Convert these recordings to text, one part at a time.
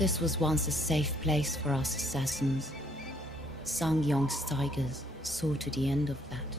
This was once a safe place for us assassins. Zhang Yong's tigers saw to the end of that.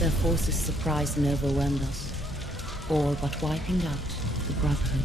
Their forces surprised and overwhelmed us, all but wiping out the Brotherhood.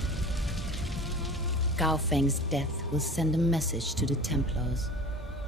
Gao Feng's death will send a message to the Templars.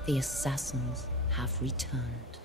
The assassins have returned.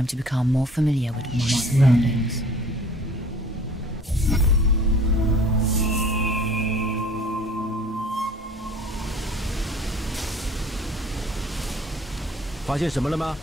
Time to become more familiar with my surroundings. 发现什么了吗？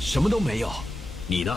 什么都没有。你呢？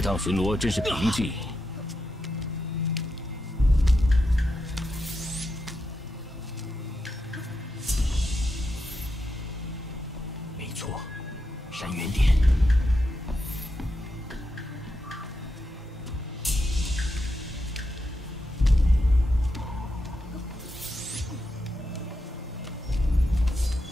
这趟巡逻真是平静。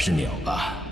是鸟吧。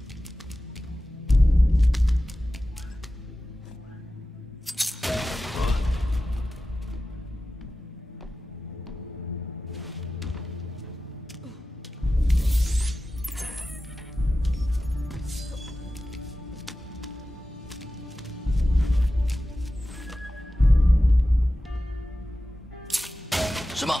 什么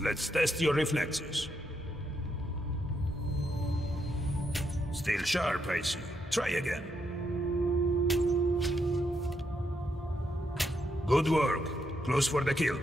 ？Let's test your reflexes. Still sharp, I see. Try again. Good work. Close for the kill.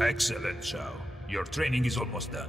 Excellent, Shao. Your training is almost done.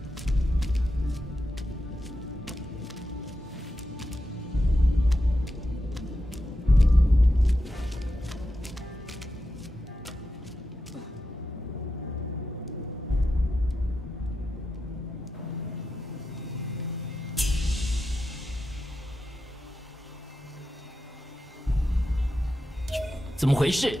怎么回事？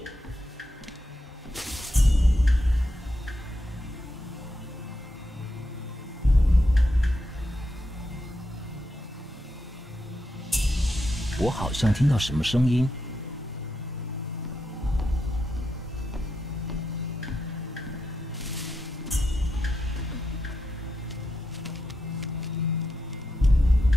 我好像听到什么声音。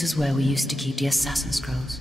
This is where we used to keep the Assassin Scrolls.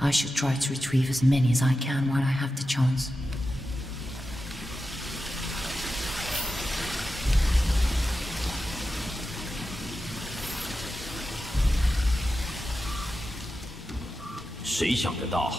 I should try to retrieve as many as I can while I have the chance. 谁想得到，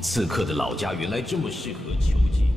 刺客的老家原来这么适合囚禁？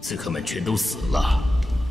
刺客们全都死了，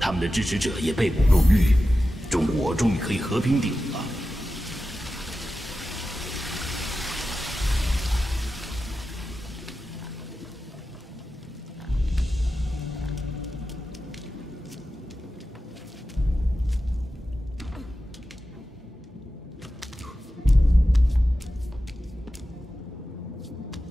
他们的支持者也被捕入狱。中国终于可以和平顶了。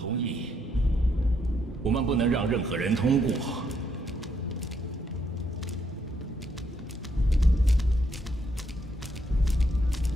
同意。我们不能让任何人通过。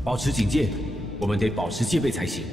保持警戒，我们得保持戒备才行。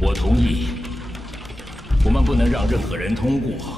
我同意。我们不能让任何人通过。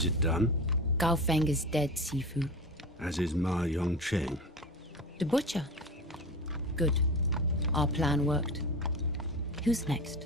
Is it done? Gao Feng is dead, Sifu. As is Ma Yongcheng. The butcher? Good. Our plan worked. Who's next?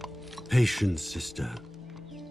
Patience, sister.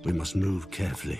We must move carefully.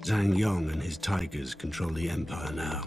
Zhang Yong and his tigers control the Empire now.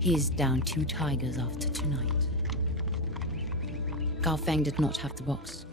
He is down two tigers after tonight. Gao Feng did not have the box.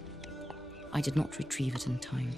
I did not retrieve it in time.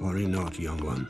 Worry not, young one.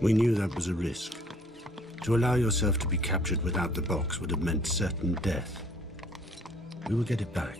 We knew that was a risk. To allow yourself to be captured without the box would have meant certain death. We will get it back.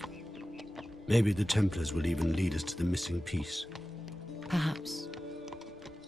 Maybe the Templars will even lead us to the missing piece. Perhaps.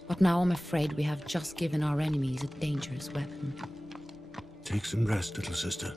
But now I'm afraid we have just given our enemies a dangerous weapon. Take some rest, little sister.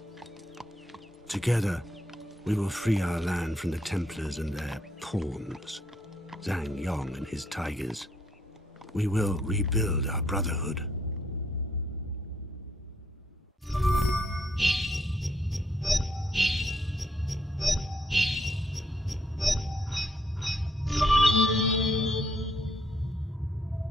Together, we will free our land from the Templars and their pawns. Zhang Yong and his tigers. We will rebuild our brotherhood.